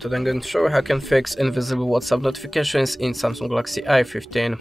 Today I'm going to show you how you can fix invisible WhatsApp notifications in Samsung Galaxy A15.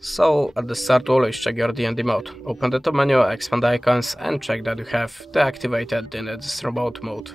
So, at the start always check your DND mode. Open the top menu, expand icons and check that you have deactivated the disturb mode mode.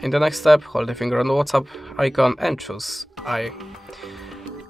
In the next step, hold the finger on the WhatsApp icon and choose I.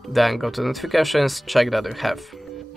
Then go to notifications, check that you have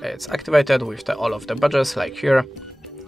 it's activated with all of the badges like here.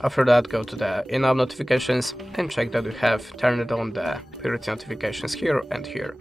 After that go to the in-app notifications and check that you have turned on the priority notifications here and here.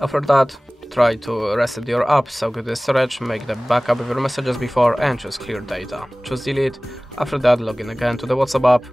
After that try to reset your app, so go to the storage, make the backup of your messages before and choose clear data. Choose delete, after that log in again to the WhatsApp app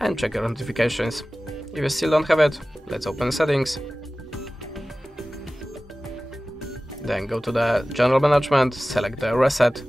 and check your notifications. If you still don't have it, let's open settings then go to the general management, select the reset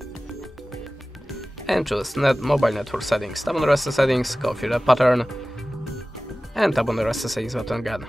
and choose net mobile network settings. Tap on the reset settings, through the pattern and tap on the reset settings button again.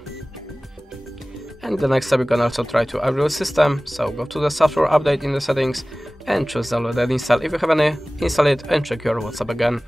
And the next step you can also try to upgrade system, so go to the software update in the settings and choose download and install if you have any, install it and check your WhatsApp again.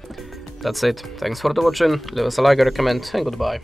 That's it, thanks for the watching, leave us a like, a comment and goodbye.